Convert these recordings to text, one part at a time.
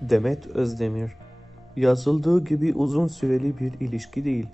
Demet Özdemir Yazıldığı gibi uzun süreli bir ilişki değil.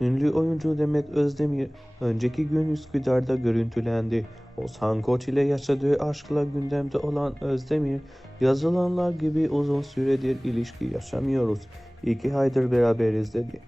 Ünlü oyuncu Demet Özdemir önceki gün Üsküdar'da görüntülendi. Ozan Koç ile yaşadığı aşkla gündemde olan Özdemir, yazılanlar gibi uzun süredir ilişki yaşamıyoruz. İki aydır beraberiz dedi.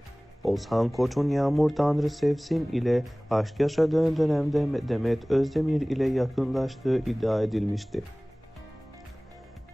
Ozan Koç'un Yağmur Tanrı Sevsin ile aşk yaşadığı dönemde Demet Özdemir ile yakınlaştığı iddia edilmişti.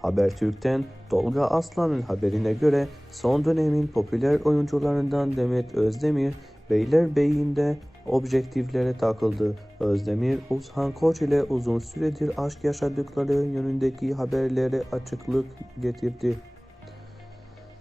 Habertürk'ten Tolga Aslan'ın haberine göre son dönemin popüler oyuncularından Demet Özdemir, Beylerbeyi'nde objektiflere takıldı. Özdemir, Uzhan Koç ile uzun süredir aşk yaşadıkları yönündeki haberlere açıklık getirdi.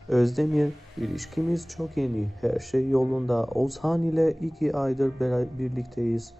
Özdemir, ilişkimiz çok yeni, her şey yolunda. Ozhan ile iki aydır birlikteyiz.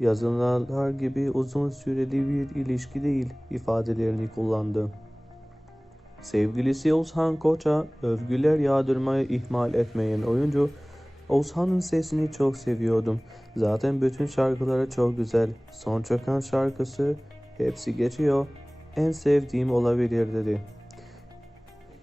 Yazılanlar gibi uzun süreli bir ilişki değil ifadelerini kullandı. Sevgilisi Ozhan Koç'a övgüler yağdırmayı ihmal etmeyen oyuncu, Ozhan'ın sesini çok seviyordum. Zaten bütün şarkıları çok güzel. Son çıkan şarkısı hepsi geçiyor. En sevdiğim olabilir dedi.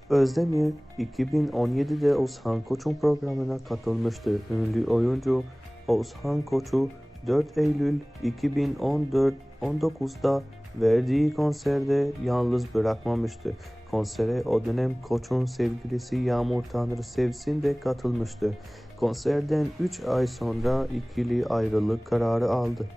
Özdemir 2017'de Ozhan Koç'un programına katılmıştı. Ünlü oyuncu Ozhan Koç'u 4 Eylül 2014-19'da verdiği konserde yalnız bırakmamıştı. Konsere o dönem Koç'un sevgilisi Yağmur Tanrı Sevsin de katılmıştı. Konserden 3 ay sonra ikili ayrılık kararı aldı.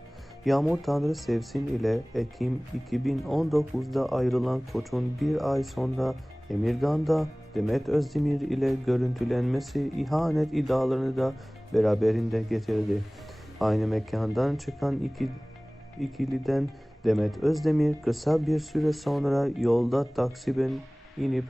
Yağmur Tanrı Sevsin ile Ekim 2019'da ayrılan Koç'un bir ay sonra Emirgan'da Demet Özdemir ile görüntülenmesi ihanet iddialarını da beraberinde getirdi. Aynı mekandan çıkan iki, ikiliden Demet Özdemir kısa bir süre sonra yolda taksiden inip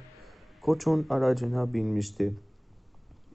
Koç'un aracına binmişti.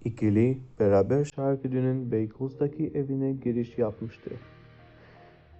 İkili beraber şarkıcının Beykoz'daki evine giriş yapmıştı.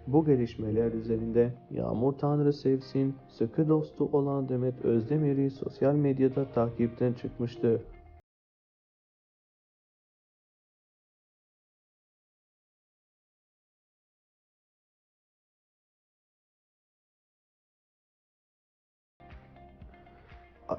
Bu gelişmeler üzerinde Yağmur Tanrı Sevsin, sıkı dostu olan Demet Özdemir'i sosyal medyada takipten çıkmıştı.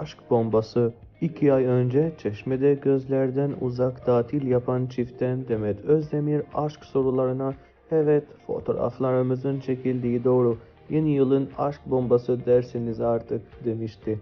Aşk bombası iki ay önce Çeşme'de gözlerden uzak tatil yapan çiftten Demet Özdemir aşk sorularına evet fotoğraflarımızın çekildiği doğru yeni yılın aşk bombası dersiniz artık demişti.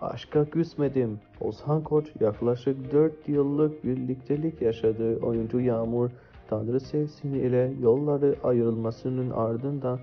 Aşka küsmedim. Ozan Koç yaklaşık 4 yıllık birliktelik yaşadığı oyuncu Yağmur Tanrı Sevsin ile yolları ayrılmasının ardından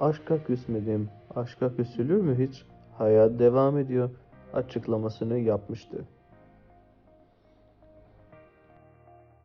aşka küsmedim. Aşka küsülür mü hiç? Hayat devam ediyor açıklamasını yapmıştı.